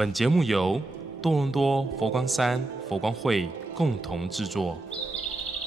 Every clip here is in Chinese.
本节目由多伦多佛光山佛光会共同制作，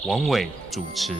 王伟主持。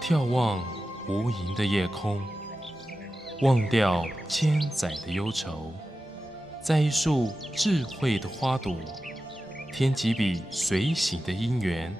眺望无垠的夜空，忘掉千载的忧愁，在一束智慧的花朵，添几笔随喜的因缘。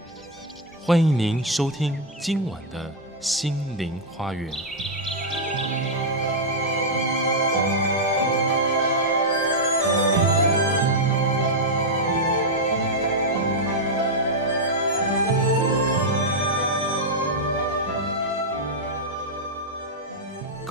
欢迎您收听今晚的心灵花园。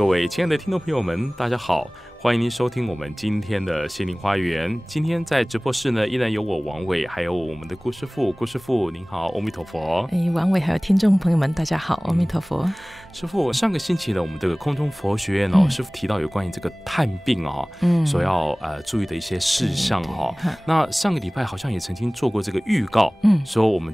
各位亲爱的听众朋友们，大家好，欢迎您收听我们今天的心灵花园。今天在直播室呢，依然有我王伟，还有我们的顾师傅。顾师傅您好，阿弥陀佛。哎，王伟还有听众朋友们，大家好，阿弥陀佛。师傅，上个星期呢，我们这个空中佛学院哦，师傅提到有关于这个探病哦，嗯，所要呃注意的一些事项哈。那上个礼拜好像也曾经做过这个预告，嗯，说我们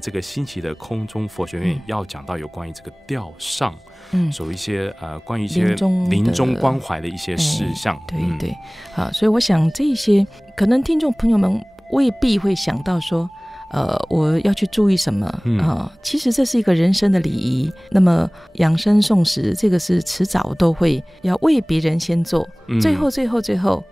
这个星期的空中佛学院要讲到有关于这个吊上。嗯，有一些呃，关于一些临终关怀的一些事项，对对，好，所以我想这些可能听众朋友们未必会想到说，呃，我要去注意什么啊？其实这是一个人生的礼仪。那么养生送食，这个是迟早都会要为别人先做，最后最后最后。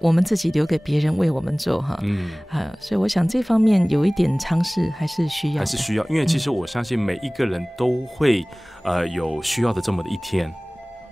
我们自己留给别人为我们做哈，嗯，啊，所以我想这方面有一点尝试还是需要，还是需要，因为其实我相信每一个人都会呃有需要的这么的一天。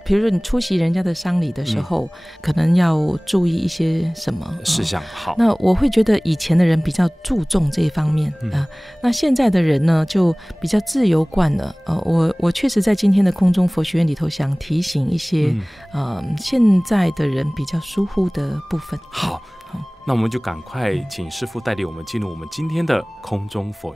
比如说你出席人家的丧礼的时候，可能要注意一些什么事项？好，那我会觉得以前的人比较注重这一方面啊，那现在的人呢就比较自由惯了。呃，我我确实在今天的空中佛学院里头想提醒一些呃现在的人比较疏忽的部分。好，好，那我们就赶快请师傅带领我们进入我们今天的空中佛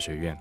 学院。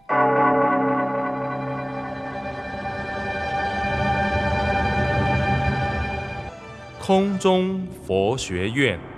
空中佛学院。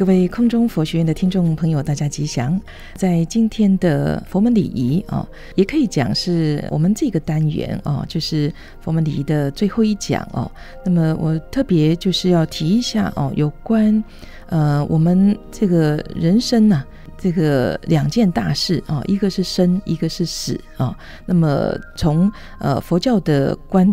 各位空中佛学院的听众朋友，大家吉祥！在今天的佛门礼仪啊，也可以讲是我们这个单元啊，就是佛门礼仪的最后一讲哦。那么我特别就是要提一下哦，有关呃我们这个人生呢。这个两件大事啊，一个是生，一个是死啊。那么从呃佛教的观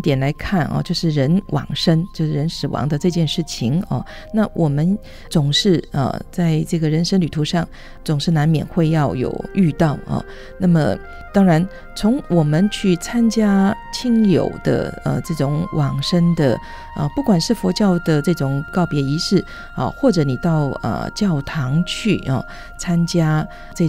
点来看啊，就是人往生，就是人死亡的这件事情啊。那我们总是呃在这个人生旅途上，总是难免会要有遇到啊。那么当然，从我们去参加亲友的呃这种往生的啊，不管是佛教的这种告别仪式啊，或者你到呃教堂去啊参加。加这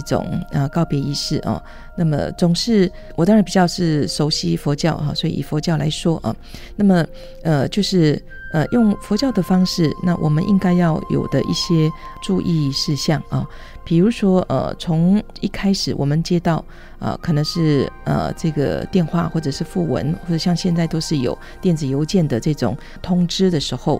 种呃告别仪式哦，那么总是我当然比较是熟悉佛教哈，所以以佛教来说啊，那么呃就是呃用佛教的方式，那我们应该要有的一些注意事项啊。比如说，呃，从一开始我们接到，呃，可能是呃这个电话或者是附文，或者像现在都是有电子邮件的这种通知的时候，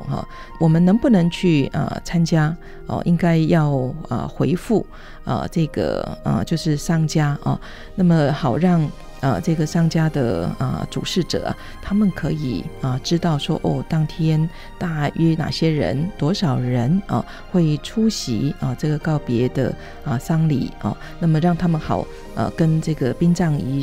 哈，我们能不能去呃参加？哦，应该要呃回复，呃这个呃就是商家啊，那么好让。呃，这个商家的啊主事者，他们可以啊知道说，哦，当天大约哪些人，多少人啊会出席啊这个告别的啊丧礼啊，那么让他们好呃跟这个殡葬仪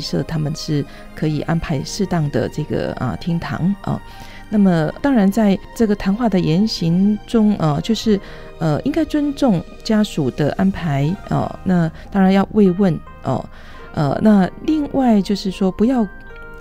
社他们是可以安排适当的这个啊厅堂啊，那么当然在这个谈话的言行中啊，就是呃应该尊重家属的安排哦，那当然要慰问哦。呃那另外就是说，不要，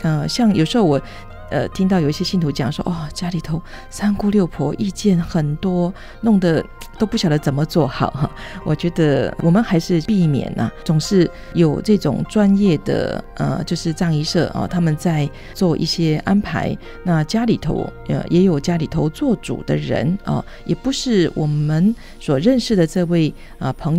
呃，像有时候我，呃，听到有一些信徒讲说，哦，家里头三姑六婆意见很多，弄得都不晓得怎么做好哈。我觉得我们还是避免呐，总是有这种专业的，呃，就是葬仪社啊，他们在做一些安排。那家里头，呃，也有家里头做主的人啊，也不是我们所认识的这位啊朋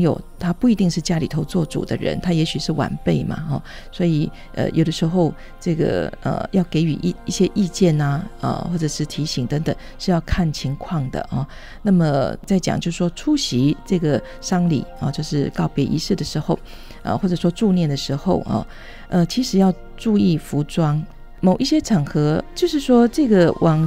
友。他不一定是家里头做主的人，他也许是晚辈嘛，哈，所以呃，有的时候这个呃，要给予一一些意见呐，啊，或者是提醒等等，是要看情况的啊。那么再讲，就是说出席这个丧礼啊，就是告别仪式的时候，啊，或者说助念的时候啊，呃，其实要注意服装。某一些场合，就是说这个往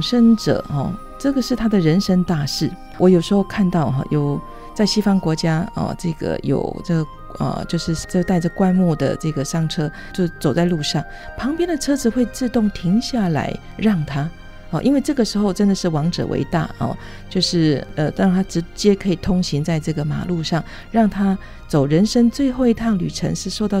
生者哦，这个是他的人生大事。我有时候看到哈，有在西方国家哦，这个有这个呃，就是这带着棺木的这个上车，就走在路上，旁边的车子会自动停下来让他哦，因为这个时候真的是王者为大哦，就是呃，让他直接可以通行在这个马路上，让他走人生最后一趟旅程是受到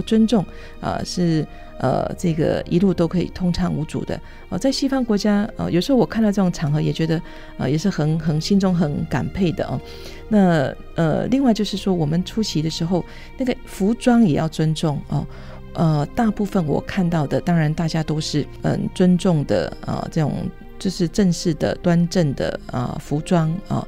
尊重啊，是。呃，这个一路都可以通畅无阻的哦，在西方国家，呃，有时候我看到这种场合，也觉得呃，也是很很心中很感佩的哦。那呃，另外就是说，我们出席的时候，那个服装也要尊重哦。呃，大部分我看到的，当然大家都是嗯尊重的啊，这种就是正式的、端正的啊服装啊。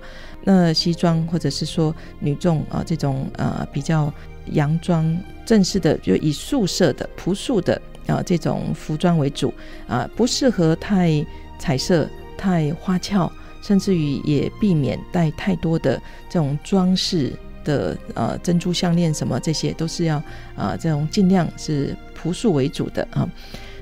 那西装或者是说女众啊这种啊比较。洋装正式的，就以素色的、朴素的啊这种服装为主啊，不适合太彩色、太花俏，甚至于也避免戴太多的这种装饰的呃珍珠项链什么，这些都是要啊这种尽量是朴素为主的啊。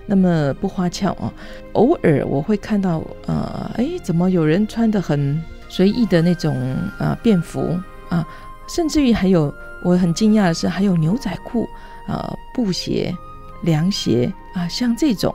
那么不花俏啊，偶尔我会看到呃，哎，怎么有人穿的很随意的那种啊便服啊，甚至于还有。我很惊讶的是，还有牛仔裤、啊布鞋、凉鞋啊，像这种，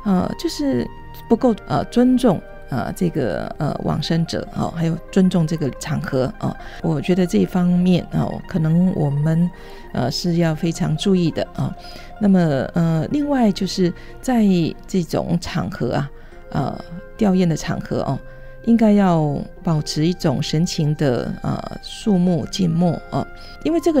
呃，就是不够呃尊重啊这个呃往生者啊，还有尊重这个场合啊。我觉得这一方面哦，可能我们呃是要非常注意的啊。那么呃，另外就是在这种场合啊，呃吊唁的场合哦。应该要保持一种神情的呃肃穆静默啊，因为这个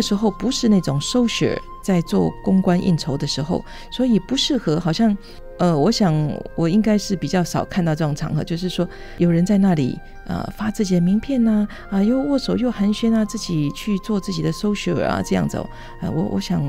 时候不是那种 social 在做公关应酬的时候，所以不适合。好像呃，我想我应该是比较少看到这种场合，就是说有人在那里呃发自己的名片呐啊，又握手又寒暄啊，自己去做自己的 social 啊这样子。呃，我我想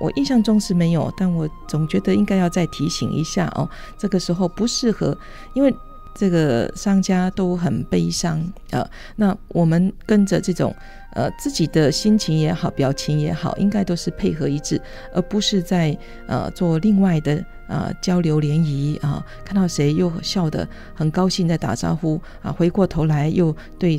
我印象中是没有，但我总觉得应该要再提醒一下哦，这个时候不适合，因为。这个商家都很悲伤啊，那我们跟着这种。呃，自己的心情也好，表情也好，应该都是配合一致，而不是在呃做另外的呃交流联谊啊。看到谁又笑得很高兴，在打招呼啊，回过头来又对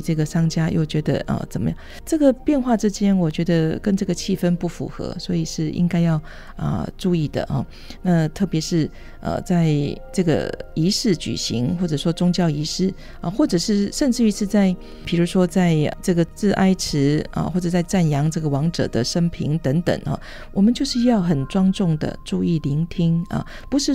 这个商家又觉得啊怎么样？这个变化之间，我觉得跟这个气氛不符合，所以是应该要啊注意的啊。那特别是呃在这个仪式举行，或者说宗教仪式啊，或者是甚至于是在，比如说在这个致哀词。啊，或者在赞扬这个王者的生平等等啊，我们就是要很庄重的注意聆听啊，不是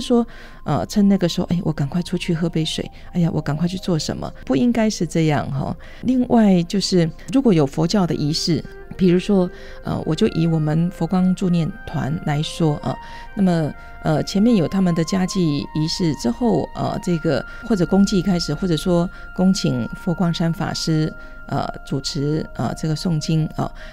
说呃趁那个时候，哎，我赶快出去喝杯水，哎呀，我赶快去做什么，不应该是这样哈。另外就是如果有佛教的仪式，比如说呃，我就以我们佛光助念团来说啊，那么呃前面有他们的家祭仪式之后，呃这个或者公祭开始，或者说恭请佛光山法师。呃，主持啊，这个诵经啊，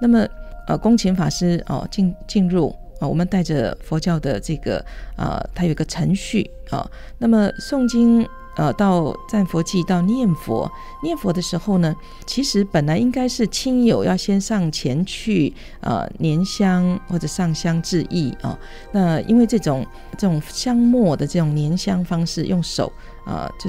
那么呃，恭请法师哦进进入啊，我们带着佛教的这个啊，它有一个程序啊，那么诵经呃，到赞佛记到念佛，念佛的时候呢，其实本来应该是亲友要先上前去呃拈香或者上香致意啊，那因为这种这种香末的这种拈香方式，用手啊，就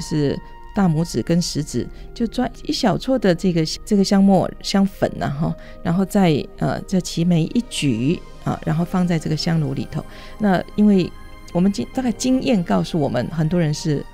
是。大拇指跟食指就抓一小撮的这个这个香末香粉呐哈，然后再呃这齐眉一举啊，然后放在这个香炉里头。那因为我们经大概经验告诉我们，很多人是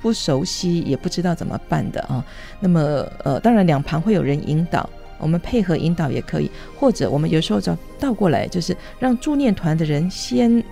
不熟悉也不知道怎么办的啊。那么呃当然两旁会有人引导，我们配合引导也可以，或者我们有时候就倒过来，就是让助念团的人先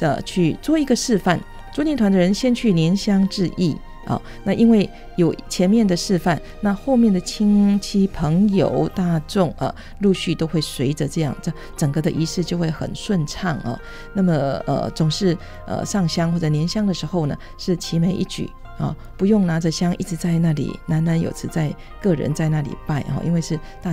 呃去做一个示范，助念团的人先去拈香致意。好，那因为有前面的示范，那后面的亲戚朋友大众啊，陆续都会随着这样，这整个的仪式就会很顺畅啊。那么呃，总是呃上香或者拈香的时候呢，是齐眉一举啊，不用拿着香一直在那里喃喃有词，在个人在那里拜哈，因为是大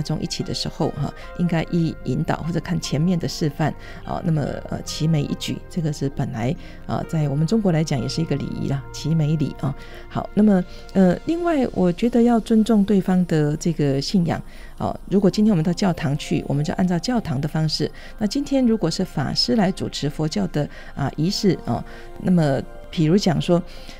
众一起的时候哈，应该一引导或者看前面的示范啊，那么呃齐眉一举，这个是本来啊在我们中国来讲也是一个礼仪啦，齐眉礼啊。好，那么呃另外我觉得要尊重对方的这个信仰啊。如果今天我们到教堂去，我们就按照教堂的方式。那今天如果是法师来主持佛教的啊仪式啊，那么。比如讲说，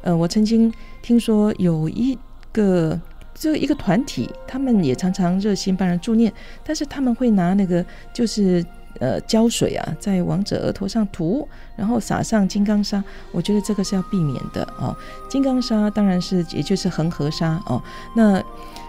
呃，我曾经听说有一个这一个团体，他们也常常热心帮人助念，但是他们会拿那个就是呃胶水啊，在亡者额头上涂，然后撒上金刚砂。我觉得这个是要避免的哦。金刚砂当然是也就是恒河沙哦。那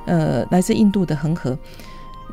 呃，来自印度的恒河，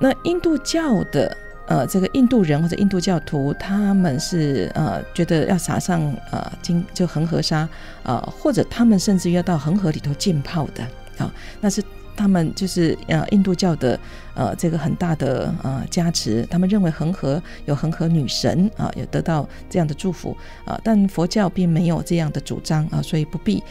那印度教的。呃，这个印度人或者印度教徒，他们是呃觉得要撒上呃金就恒河沙，呃或者他们甚至要到恒河里头浸泡的啊，那是。他们就是呃印度教的呃这个很大的呃加持，他们认为恒河有恒河女神啊，有得到这样的祝福啊，但佛教并没有这样的主张啊，所以不必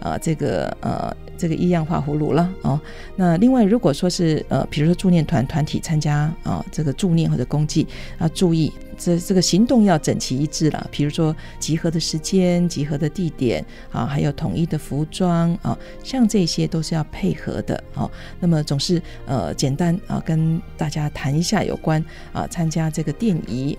啊这个呃这个异样画葫芦了哦。那另外如果说是呃比如说助念团团体参加啊这个助念或者公祭啊，注意。这这个行动要整齐一致了，比如说集合的时间、集合的地点啊，还有统一的服装啊，像这些都是要配合的啊。那么总是呃简单啊，跟大家谈一下有关啊参加这个奠仪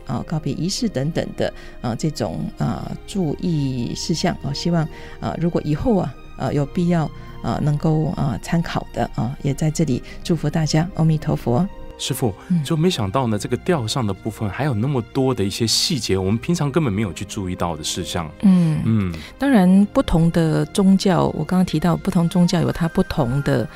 啊、告别仪式等等的啊这种啊注意事项啊，希望啊如果以后啊啊有必要啊能够啊参考的啊，也在这里祝福大家，阿弥陀佛。师傅，就没想到呢，这个调上的部分还有那么多的一些细节，我们平常根本没有去注意到的事项。嗯嗯，当然，不同的宗教，我刚刚提到，不同宗教有它不同的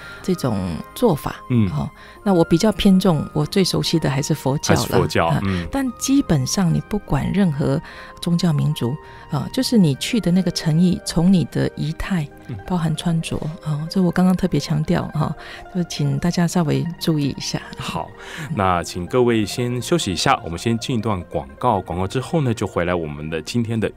这种做法。嗯，好，那我比较偏重，我最熟悉的还是佛教了。佛教，嗯，但基本上你不管任何宗教民族啊，就是你去的那个诚意，从你的仪态。包含穿着啊，这我刚刚特别强调哈，就请大家稍微注意一下。好，那请各位先休息一下，我们先进一段广告，广告之后呢，就回来我们的今天的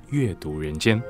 阅读人间。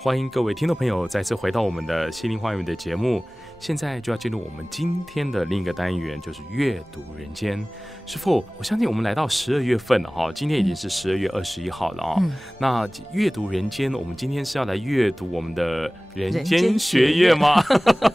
欢迎各位听众朋友再次回到我们的心灵花园的节目。现在就要进入我们今天的另一个单元，就是阅读人间。师傅，我相信我们来到十二月份了哈，今天已经是十二月二十一号了啊。那阅读人间，我们今天是要来阅读我们的人间学院吗？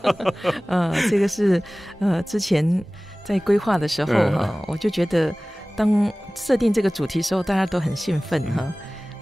呃，这个是呃之前在规划的时候哈，我就觉得当设定这个主题时候，大家都很兴奋哈。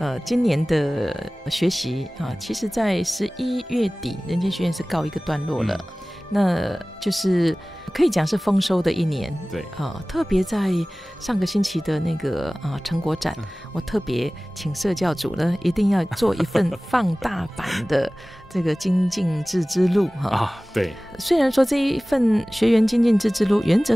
呃，今年的学习啊，其实在十一月底，人间学院是告一个段落了，那就是可以讲是丰收的一年。对啊，特别在上个星期的那个啊成果展，我特别请社教组呢，一定要做一份放大版的这个精进制之路哈。啊，对。虽然说这一份学员精进制之路，原则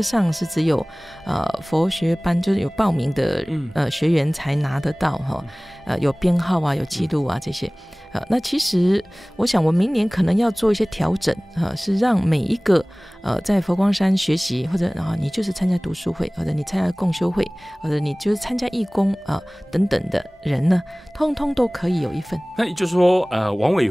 上是只有呃佛学班就是有报名的呃学员才拿得到哈。呃，有编号啊，有记录啊，这些，呃，那其实我想，我明年可能要做一些调整，啊，是让每一个。呃，在佛光山学习，或者然后你就是参加读书会，或者你参加共修会，或者你就是参加义工啊等等的人呢，通通都可以有一份。那也就是说，呃，王伟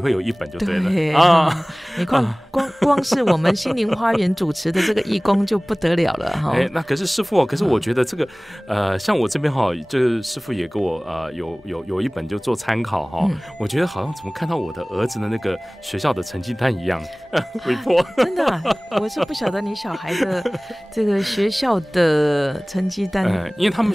会有一本就对了啊。你光光光是我们心灵花园主持的这个义工就不得了了哈。哎，那可是师傅，可是我觉得这个呃，像我这边哈，就是师傅也给我呃有有有一本就做参考哈。我觉得好像怎么看到我的儿子的那个学校的成绩单一样？微博。真的，我是不晓得你小孩的这个学校的成绩单，嗯因为他们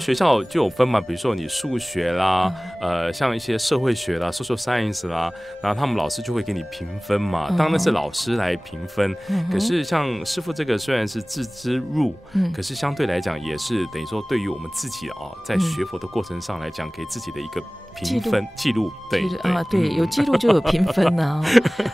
学校就有分嘛，比如说你数学啦，呃，像一些社会学啦、social science 啦，然后他们老师就会给你评分嘛，当然是老师来评分。可是像师傅这个虽然是自知入，可是相对来讲也是等于说对于我们自己啊，在学佛的过程上来讲，给自己的一个。评分记录。对啊，对，有记录就有评分呢。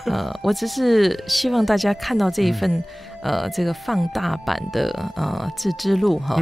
呃，我只是希望大家看到这一份呃这个放大版的呃自知录哈，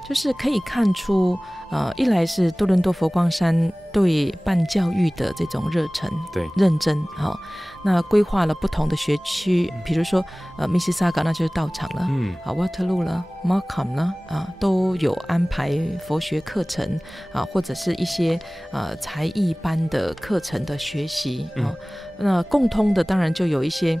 就是可以看出呃一来是多伦多佛光山对办教育的这种热忱，对认真哈。那规划了不同的学区，比如说呃密西萨嘎那就是道场了，嗯啊 Waterloo 了，Markham 呢啊都有安排佛学课程啊或者是一些呃才艺班的课程的学习啊。那共通的当然就有一些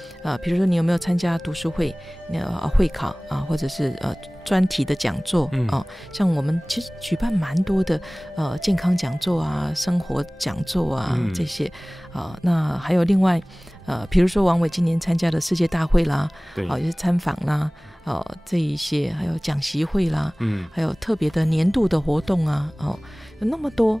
呃，比如说你有没有参加读书会、呃会考啊，或者是呃专题的讲座啊？像我们其实举办蛮多的呃健康讲座啊、生活讲座啊这些啊。那还有另外呃，比如说王伟今年参加的世界大会啦，啊，也是参访啦。哦，这一些还有讲习会啦，嗯，还有特别的年度的活动啊，哦，有那么多，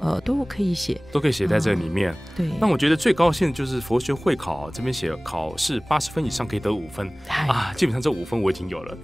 呃，都可以写，都可以写在这里面。对，那我觉得最高兴的就是佛学会考这边写考试八十分以上可以得五分啊，基本上这五分我已经有了。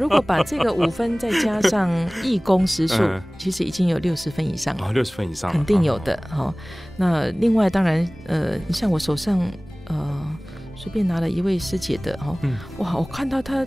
如果把这个五分再加上义工时数，其实已经有六十分以上了。六十分以上肯定有的哈。那另外当然，呃，你像我手上，呃，随便拿了一位师姐的哈，哇，我看到她。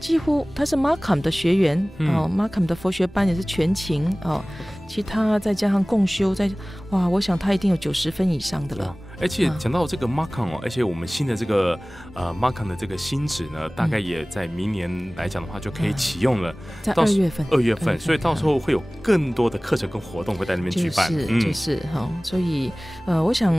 几乎她是 Markham 的学员哦，Markham 的佛学班也是全勤哦，其他再加上共修，在哇，我想她一定有九十分以上的了。而且讲到这个 Markham 哦，而且我们新的这个呃 Markham 的这个新址呢，大概也在明年来讲的话就可以启用了，在二月份，二月份，所以到时候会有更多的课程跟活动会在那边举办，是就是哈，所以呃，我想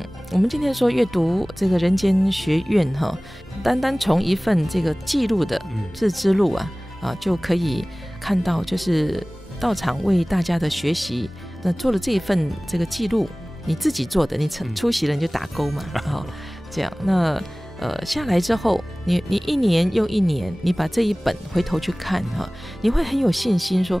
我们今天说阅读这个人间学院哈，单单从一份这个记录的自知录啊啊就可以看到，就是到场为大家的学习，那做了这一份这个记录。你自己做的，你出出席了你就打勾嘛，好，这样。那呃下来之后，你你一年又一年，你把这一本回头去看哈，你会很有信心说，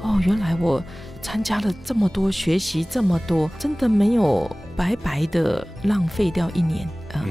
哦，原来我参加了这么多学习这么多，真的没有白白的浪费掉一年啊，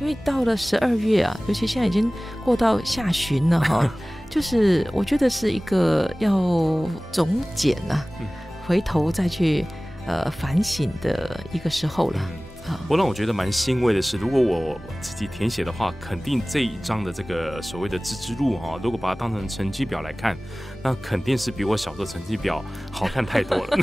因为到了十二月啊，尤其现在已经过到下旬了哈，就是我觉得是一个要总检啊，回头再去。呃，反省的一个时候了。不过让我觉得蛮欣慰的是，如果我自己填写的话，肯定这一张的这个所谓的自知录哈，如果把它当成成绩表来看，那肯定是比我小时候成绩表好看太多了。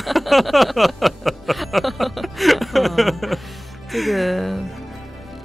这个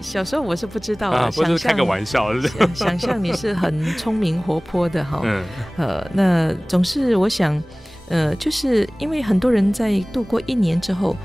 小时候我是不知道啊，不是开个玩笑，想象你是很聪明活泼的哈。嗯。呃，那总是我想。呃，就是因为很多人在度过一年之后，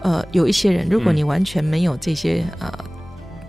呃，有一些人，如果你完全没有这些呃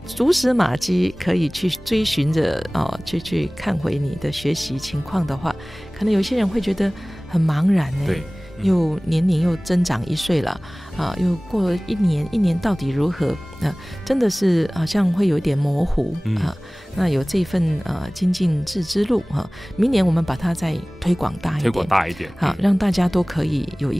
蛛丝马迹可以去追寻着哦，去去看回你的学习情况的话，可能有些人会觉得很茫然呢。对。又年龄又增长一岁了啊，又过一年，一年到底如何？啊，真的是好像会有一点模糊啊。那有这份呃精进自知路哈，明年我们把它再推广大一点，推广大一点，好，让大家都可以有一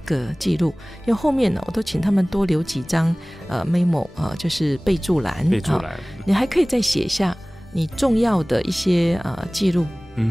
个记录。因为后面呢，我都请他们多留几张呃 memo 啊，就是备注栏，备注栏，你还可以再写下你重要的一些呃记录。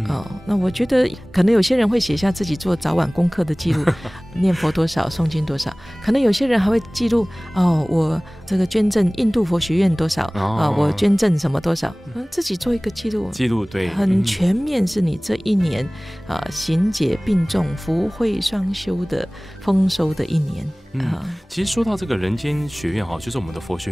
哦，那我觉得可能有些人会写下自己做早晚功课的记录，念佛多少，诵经多少。可能有些人还会记录哦，我这个捐赠印度佛学院多少啊，我捐赠什么多少，嗯，自己做一个记录，记录对，很全面，是你这一年啊行解并重，福慧双修的丰收的一年。嗯，其实说到这个人间学院哈，就是我们的佛学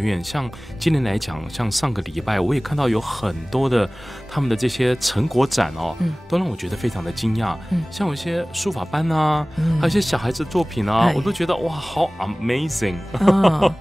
院。像今年来讲，像上个礼拜，我也看到有很多的他们的这些成果展哦，都让我觉得非常的惊讶。嗯，像有一些书法班啊，还有一些小孩子作品啊，我都觉得哇，好 amazing。啊，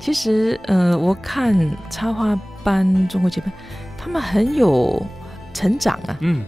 其实呃，我看插花班、中国结班，他们很有成长啊。嗯。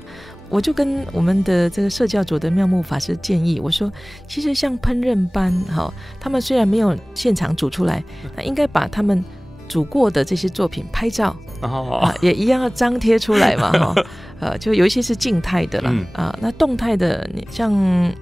我就跟我们的这个社教组的妙木法师建议，我说，其实像烹饪班，哈，他们虽然没有现场煮出来，那应该把他们煮煮过的这些作品拍照啊，也一样要张贴出来嘛哈。呃，就有一些是静态的了啊，那动态的，你像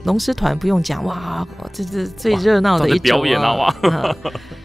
龙狮团不用讲哇，这是最热闹的一表演啊哇。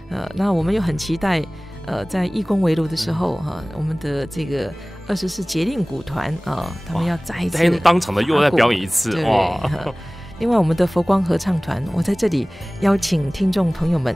呃，那我们又很期待，呃，在义工围炉的时候哈，我们的这个二十四节令鼓团啊，他们要再一次当场的又再表演一次哇。另外，我们的佛光合唱团，我在这里邀请听众朋友们，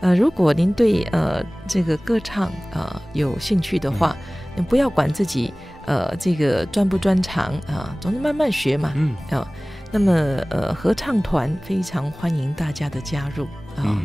呃，如果您对呃这个歌唱啊有兴趣的话，你不要管自己呃这个专不专长啊，总是慢慢学嘛。嗯。啊，那么呃合唱团非常欢迎大家的加入啊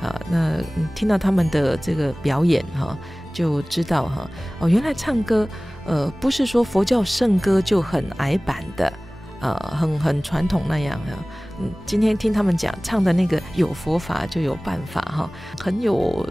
啊，那听到他们的这个表演哈，就知道哈哦，原来唱歌呃不是说佛教圣歌就很矮板的。呃，很很传统那样啊，嗯，今天听他们讲唱的那个有佛法就有办法哈，很有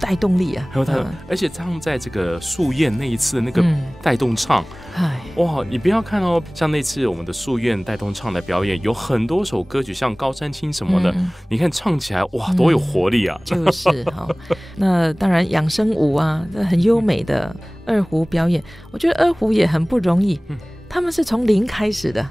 带动力啊。还有他，而且唱在这个素宴那一次的那个带动唱，哎，哇，你不要看哦，像那次我们的素宴带动唱的表演，有很多首歌曲，像高山青什么的，你看唱起来哇，多有活力啊！就是 哈，那当然养生舞啊，那很优美的二胡表演，我觉得二胡也很不容易，他们是从零开始的。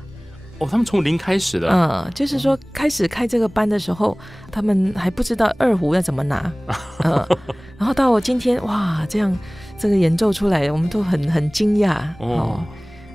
哦，他们从零开始的，嗯，就是说开始开这个班的时候，他们还不知道二胡要怎么拿，嗯，然后到我今天，哇，这样这个演奏出来，我们都很很惊讶。哦，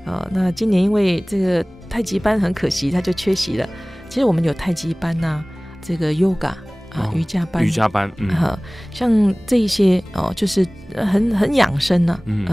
呃，那今年因为这个太极班很可惜，他就缺席了。其实我们有太极班呐，这个 yoga 啊，瑜伽班，瑜伽班，嗯，像这一些哦，就是很很养生呢，嗯，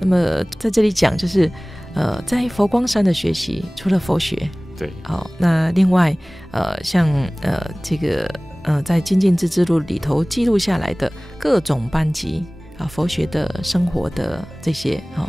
那么在这里讲就是。呃，在佛光山的学习，除了佛学，对，好，那另外，呃，像呃这个呃在精进之之路里头记录下来的各种班级啊，佛学的生活的这些啊，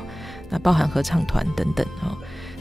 那包含合唱团等等啊，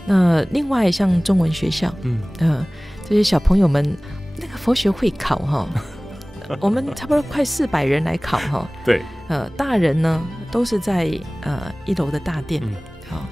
那另外像中文学校，嗯。呃，这些小朋友们那个佛学会考哈，我们差不多快四百人来考哈，对，呃，大人呢都是在呃一楼的大殿，好。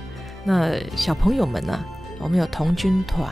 那小朋友们呢？我们有童军团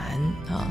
啊，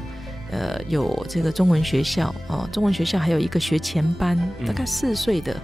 呃，有这个中文学校哦，中文学校还有一个学前班，大概四岁的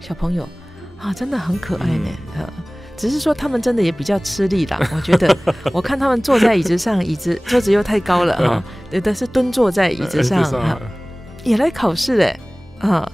小朋友啊，真的很可爱呢。呃，只是说他们真的也比较吃力啦。我觉得，我看他们坐在椅子上，椅子 桌子又太高了啊，有的是蹲坐在椅子上啊，也来考试嘞啊，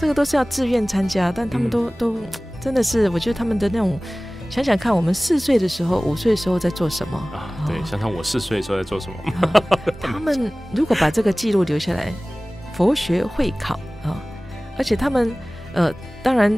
这个都是要自愿参加，但他们都都真的是，我觉得他们的那种。想想看，我们四岁的时候、五岁的时候在做什么啊？对，想想我四岁的时候在做什么。他们如果把这个记录留下来，佛学会考啊，而且他们呃，当然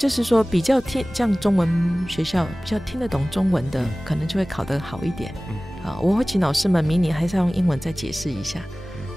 就是说比较听，像中文学校比较听得懂中文的，可能就会考得好一点。嗯啊，我会请老师们明年还是要用英文再解释一下。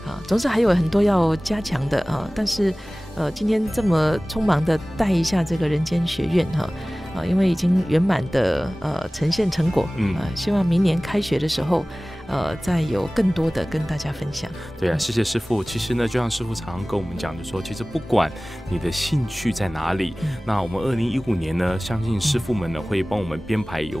啊，总之还有很多要加强的啊，但是呃，今天这么匆忙的带一下这个人间学院哈。啊，因为已经圆满的呃呈现成果，嗯啊，希望明年开学的时候，呃，再有更多的跟大家分享。对啊，谢谢师傅。其实呢，就像师傅常常跟我们讲的说，其实不管你的兴趣在哪里，那我们二零一五年呢，相信师傅们呢会帮我们编排有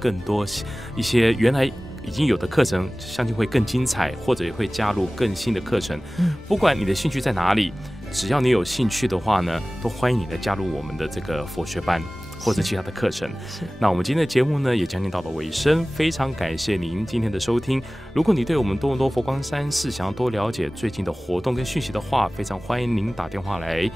更多一些原来已经有的课程，相信会更精彩，或者也会加入更新的课程。嗯，不管你的兴趣在哪里，只要你有兴趣的话呢，都欢迎你来加入我们的这个佛学班。或者其他的课程，是。那我们今天的节目呢，也将近到了尾声，非常感谢您今天的收听。如果你对我们多伦多佛光山寺想要多了解最近的活动跟讯息的话，非常欢迎您打电话来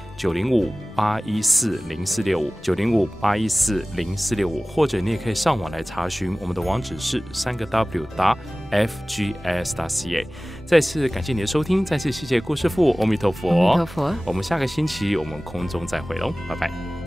九零五八一四零四六五九零五八一四零四六五，或者你也可以上网来查询，我们的网址是三个 W 打 FGS 打 CA。再次感谢你的收听，再次谢谢顾师傅，阿弥陀佛，阿弥陀佛。我们下个星期我们空中再会喽，拜拜。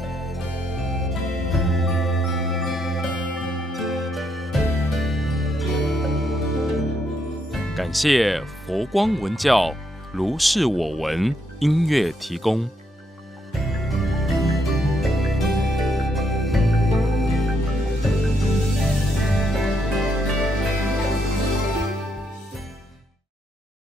感谢佛光文教如是我闻音乐提供。